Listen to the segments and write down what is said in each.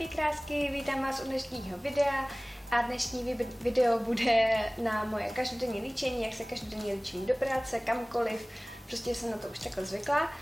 Čauky krásky, vítám vás u dnešního videa a dnešní video bude na moje každodenní líčení, jak se každodenně líčím do práce, kamkoliv, prostě jsem na to už takhle zvykla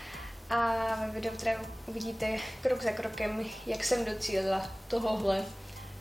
a ve videu teda uvidíte krok za krokem, jak jsem docílila tohohle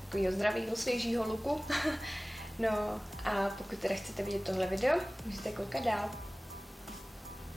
takového zdravého, svěžího luku. no a pokud teda chcete vidět tohle video, můžete koukat dál.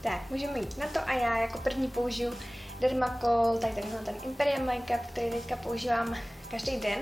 Tak, můžeme jít na to a já jako první použiju Dermacol, tady tenhle ten Imperial Makeup, který teďka používám každý den.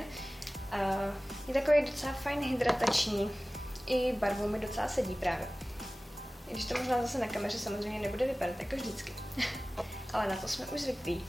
Je takový docela fajn hydratační, i barvou mi docela sedí právě. I když to možná zase na kameře samozřejmě nebude vypadat jako vždycky. Ale na to jsme už zvyklí.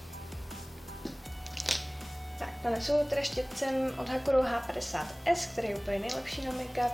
Tak, nanesu teda štětcem od Hakuru H50S, který je úplně nejlepší na make-up.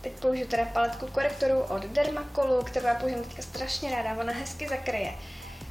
Teď použiju teda paletku korektorů od Dermacolu, kterou já používám teďka strašně ráda, ona hezky zakryje.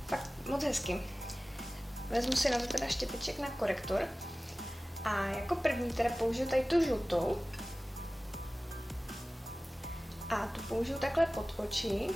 Fakt moc hezky. Vezmu si na to teda štěpeček na korektor. A jako první teda použiju tady tu žlutou. A tu použiju takhle pod oči.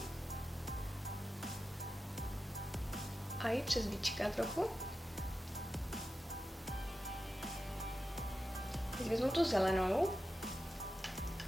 A i přes víčka trochu. Teď vezmu tu zelenou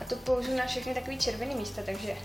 to použiju na všechny takové červené místa, takže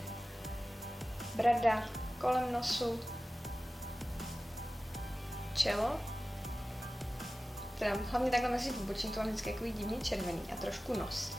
brada, kolem nosu, čelo, teda hlavně takhle mezi pobočím, to mám vždycky takový divně červený a trošku nos.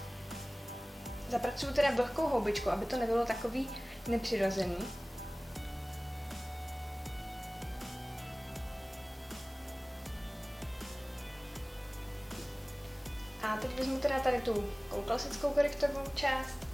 Zapracuju teda vlhkou houbičku, aby to nebylo takový nepřirozený. A teď vezmu teda tady tu klasickou korektorovou část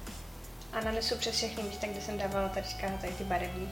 a nanesu přes všechny místa, kde jsem dávala tady, tady ty barevní.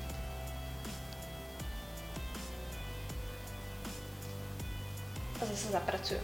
A zase zapracuju.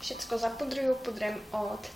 Všecko zapudruju pudrem od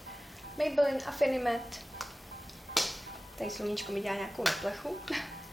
Maybelline Affinimat. Tady sluníčko mi dělá nějakou neplechu.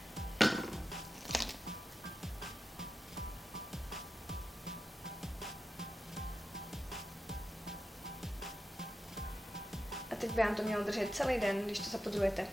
teď by vám to mělo držet celý den, když to zapudrujete.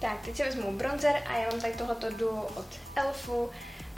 Tak, teď si vezmu bronzer a já mám tady tohleto duo od Elfu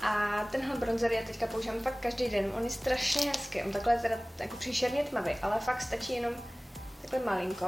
a tenhle bronzer já teďka používám fakt každý den. On je strašně hezký, on takhle teda jako příšerně tmavý, ale fakt stačí jenom takhle malinko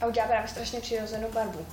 a udělá právě strašně přirozenou barvu.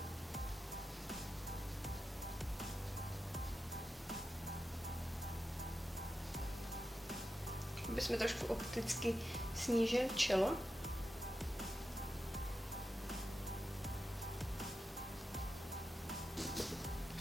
Jsme trošku opticky snížili čelo.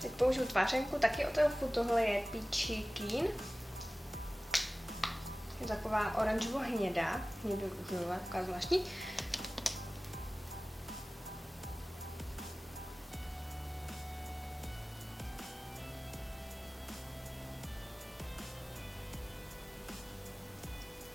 Teď použiju tvářenku, taky od Elfu, tohle je Peachy Keen. Je taková oranžovo hnědá, hnědou taková zvláštní.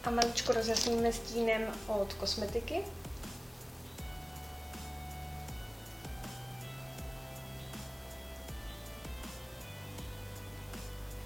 A maličko rozjasníme stínem od kosmetiky.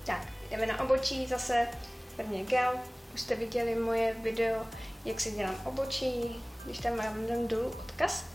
Tak, jdeme na obočí zase prvně gel. Už jste viděli moje video, jak si dělám obočí, když tam mám dám dolů odkaz.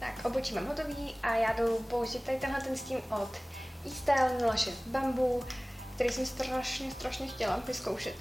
Tak, obočí mám hotový a já jdu použít tady tenhle ten stín od e 06 Bamboo který jsem strašně, strašně chtěla vyzkoušet.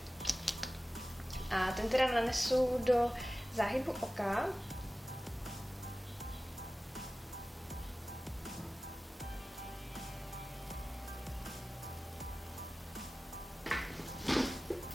A ten teda nanesu do záhybu oka.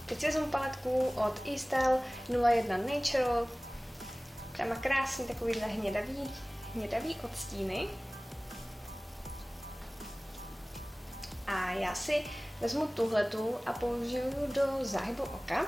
Teď si vezmu paletku od eStyle 01 Natural, která má krásný takovýhle hnědavý, hnědavý odstíny. A já si vezmu tuhletu a použiju do záhybu oka.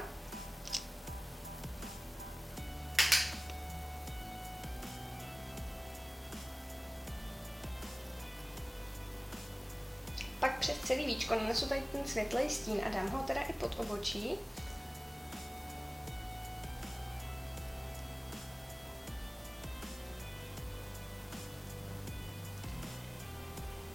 přes celý víčko, nanesu tady ten světlej stín a dám ho teda i pod obočí.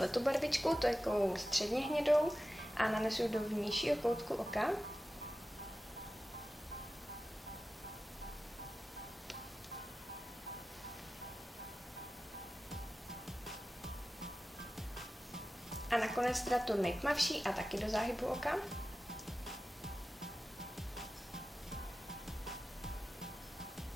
Tuhletu barvičku, to je jako středně hnědou a nanesu do vnějšího koutku oka. A nakonec teda tu nejtmavší a taky do záhybu oka.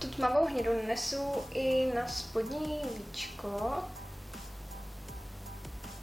Tu tmavou hnědou nesu i na spodní víčko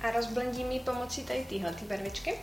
a rozblendím ji pomocí tady téhle barvičky.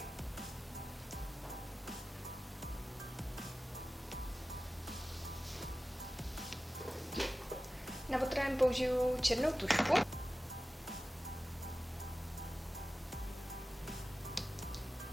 Na otrém použiju černou tušku.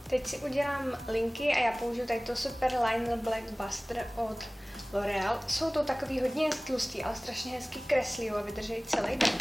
Teď si udělám linky a já použiju tady to Super Liner Black Buster od L'Oreal. Jsou to takový hodně tlustý, ale strašně hezky kreslí a vydrží celý den.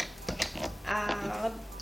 A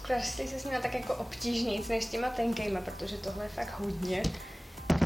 kreslí se s nimi tak jako obtížnějíc než s těma tenkejma, protože tohle je fakt hodně.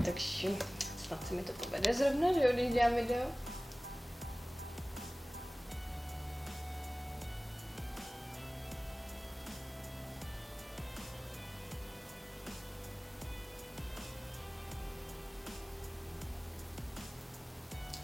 Takže snad se mi to povede zrovna, že když dělám video.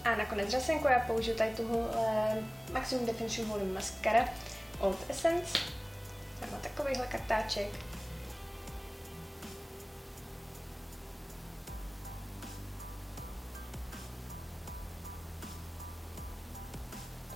A nakonec řasenku já použiju tady tuhle Maximum Definition Volume Mascara od Essence. Mám takovýhle kartáček.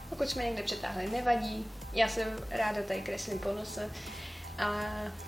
Pokud jsme někde přetáhli, nevadí. Já se ráda tady kreslím po nose. A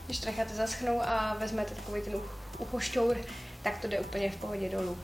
když to necháte zaschnout a vezmete takový ten uchošťour, tak to jde úplně v pohodě dolů.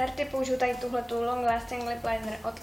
Na rty použiju tady tuhletu Long Lasting Lip Liner od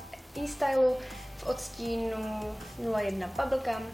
e-stylu v odstínu 01 Bubblegum.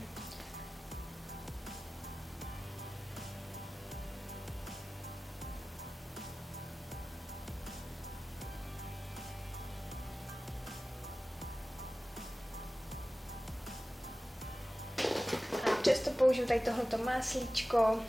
Přesto použiju tady tohleto máslíčko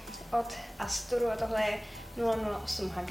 od Asturu a tohle je 008 Hug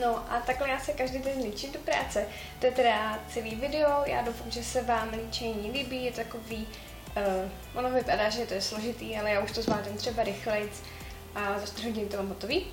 No a takhle já se každý den líčím do práce. To je teda celý video, já doufám, že se vám líčení líbí, je takový, uh, ono vypadá, že to je složitý, ale já už to zvládám třeba rychlejc a za 4 hodin to mám hotový.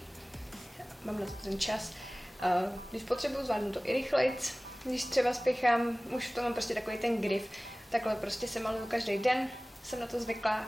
Mám na to ten čas. Uh, když potřebuju, zvládnu to i rychlejc. Když třeba spěchám, už v tom mám prostě takový ten grif. Takhle prostě se maluju každý den, jsem na to zvyklá.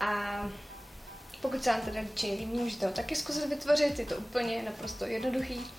A pokud se vám teda líbí, můžete ho taky zkusit vytvořit, je to úplně naprosto jednoduchý.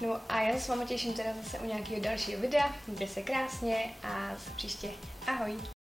No a já se s vámi těším teda zase u nějakého dalšího videa, mějte se krásně a zase příště. Ahoj!